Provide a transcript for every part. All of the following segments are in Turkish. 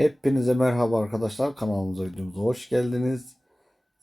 Hepinize merhaba arkadaşlar. Kanalımıza videomuza hoş geldiniz.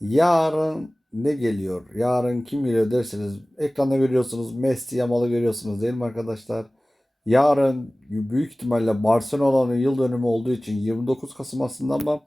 Yarın ne geliyor? Yarın kim geliyor derseniz ekranda görüyorsunuz. Messi Yamal'ı görüyorsunuz değil mi arkadaşlar? Yarın büyük ihtimalle Barcelona'nın yıl dönümü olduğu için 29 Kasım aslında ama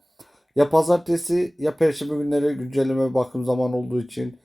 ya pazartesi ya perşembe günleri güncelleme bakım zaman olduğu için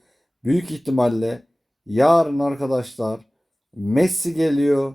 büyük ihtimalle yarın arkadaşlar Messi geliyor.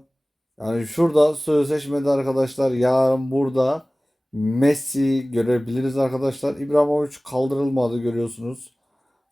Yani şurada sözleşmede arkadaşlar yarın burada Messi görebiliriz arkadaşlar. İbrahimovic kaldırılmadı görüyorsunuz.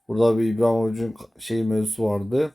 Burada bir İbrahimovic'in şey mevzusu vardı.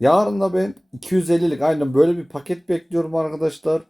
Yarın da ben 250'lik aynen böyle bir paket bekliyorum arkadaşlar.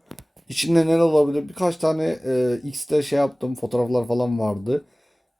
İçinde neler olabilir? Birkaç tane e, X'te şey yaptım. Fotoğraflar falan vardı.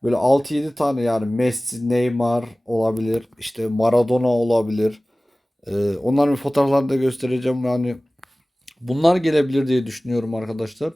Böyle 6-7 tane yani Messi, Neymar olabilir. İşte Maradona olabilir. E, onların fotoğraflarını da göstereceğim. Yani bunlar gelebilir diye düşünüyorum arkadaşlar.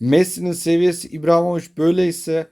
Messi'nin seviyesi İbrahimovic böyleyse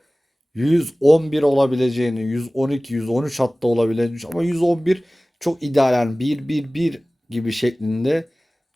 111 olabileceğini, 112, 113 hatta olabileceğini ama 111 çok ideal yani 1-1-1 gibi şeklinde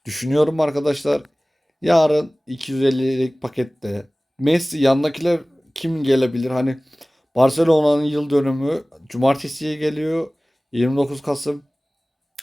düşünüyorum arkadaşlar. Yarın 250'lik pakette Messi yandakiler kim gelebilir? Hani Barcelona'nın yıl dönümü cumartesiye geliyor 29 Kasım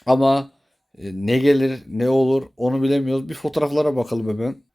ama e, ne gelir ne olur onu bilemiyoruz. Bir fotoğraflara bakalım hemen.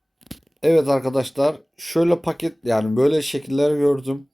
Evet arkadaşlar şöyle paket yani böyle şekiller gördüm.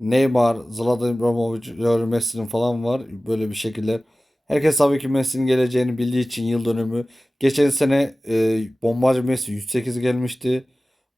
Neymar, Zlatan Ibrahimovic, Messi'nin falan var böyle bir şekiller. Herkes tabii ki Messi'nin geleceğini bildiği için yıl dönümü. Geçen sene e, bombacı Messi 108 gelmişti.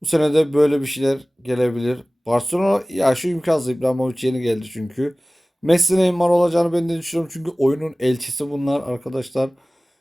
Bu sene de böyle bir şeyler gelebilir. Barcelona ya şu imkansız İbrahimovic yeni geldi çünkü. Messi Neymar olacağını ben de düşünüyorum çünkü oyunun elçisi bunlar arkadaşlar.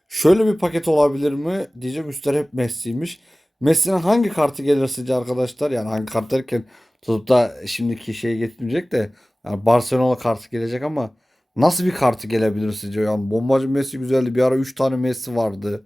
Şöyle bir paket olabilir mi? Diyeceğim üstler hep Messi'ymiş. Messi'nin hangi kartı gelir sizce arkadaşlar? Yani hangi kart derken tutup da şimdiki şeyi getirmeyecek de yani Barcelona kartı gelecek ama nasıl bir kartı gelebilir sizce? Yani bombacı Messi güzeldi. Bir ara 3 tane Messi vardı.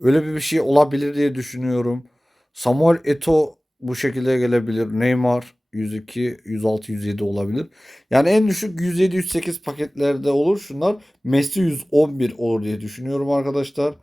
Öyle bir şey olabilir diye düşünüyorum. Samuel Eto'o bu şekilde gelebilir. Neymar 102, 106, 107 olabilir. Yani en düşük 107, 108 paketlerde olur. Şunlar Messi 111 olur diye düşünüyorum arkadaşlar.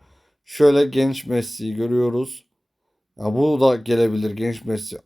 Şöyle genç Messi'yi görüyoruz. Ya bu da gelebilir genç Messi.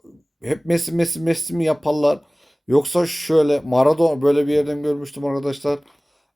Hep Messi Messi Messi mi yaparlar? Yoksa şöyle Maradona böyle bir yerden görmüştüm arkadaşlar.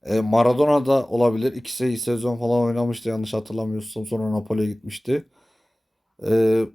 E, Maradona da olabilir. İki se- sezon falan oynamıştı yanlış hatırlamıyorsam. Sonra Napoli'ye gitmişti. E,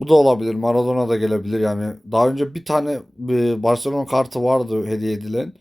bu da olabilir. Maradona da gelebilir yani. Daha önce bir tane e, Barcelona kartı vardı hediye edilen.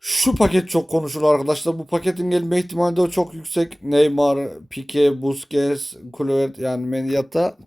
Şu paket çok konuşulur arkadaşlar. Bu paketin gelme ihtimali de çok yüksek. Neymar, Pique, Busquets, Kluivert yani Mendieta.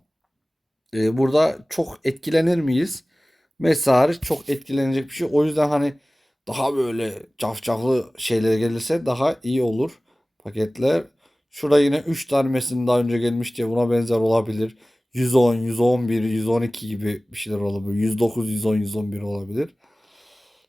Ee, burada çok etkilenir miyiz? Messi çok etkilenecek bir şey. O yüzden hani daha böyle cafcaflı şeyler gelirse daha iyi olur paketler. Şurada yine 3 tane daha önce gelmiş diye buna benzer olabilir. 110, 111, 112 gibi bir şeyler olabilir. 109, 110, 111 olabilir.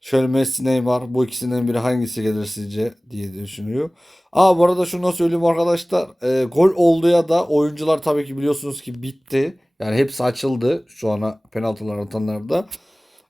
Şöyle Messi, Neymar bu ikisinden biri hangisi gelir sizce diye düşünüyor. Aa bu arada şunu da söyleyeyim arkadaşlar. E, gol oldu ya da oyuncular tabii ki biliyorsunuz ki bitti. Yani hepsi açıldı şu ana penaltılar atanlarda.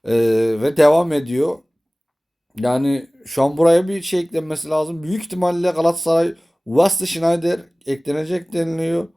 E, ve devam ediyor. Yani şu an buraya bir şey eklenmesi lazım. Büyük ihtimalle Galatasaray Wesley Schneider eklenecek deniliyor.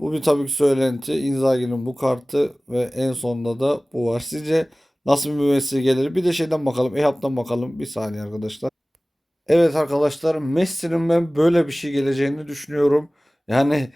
Bu bir tabii ki söylenti. Inzaghi'nin bu kartı ve en sonunda da bu var. Sizce nasıl bir Messi gelir? Bir de şeyden bakalım. EHAP'tan bakalım. Bir saniye arkadaşlar. Evet arkadaşlar Messi'nin ben böyle bir şey geleceğini düşünüyorum. Yani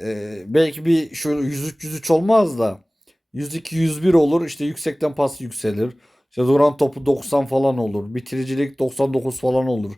e, belki bir şu 103 103 olmaz da 102 101 olur. İşte yüksekten pas yükselir. İşte duran topu 90 falan olur. Bitiricilik 99 falan olur.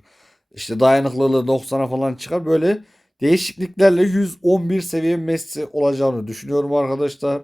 İşte dayanıklılığı 90'a falan çıkar. Böyle değişikliklerle 111 seviye Messi olacağını düşünüyorum arkadaşlar.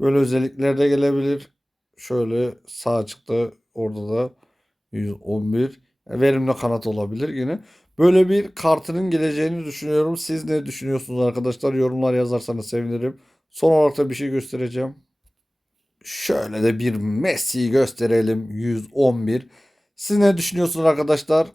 Böyle özellikler de gelebilir. Şöyle sağ açıkta orada da 111 verimli kanat olabilir yine. Böyle bir kartının geleceğini düşünüyorum. Siz ne düşünüyorsunuz arkadaşlar? Yorumlar yazarsanız sevinirim. Son olarak da bir şey göstereceğim. Şöyle de bir Messi'yi gösterelim. 111. Siz ne düşünüyorsunuz arkadaşlar?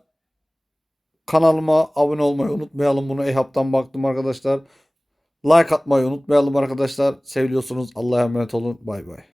Kanalıma abone olmayı unutmayalım. Bunu EHAP'tan baktım arkadaşlar. Like atmayı unutmayalım arkadaşlar. Seviyorsunuz. Allah'a emanet olun. Bay bay.